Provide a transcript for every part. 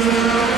Is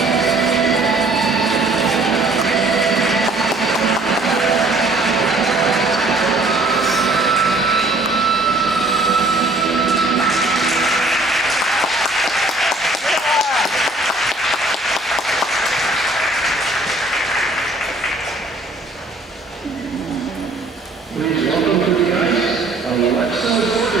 third quarter.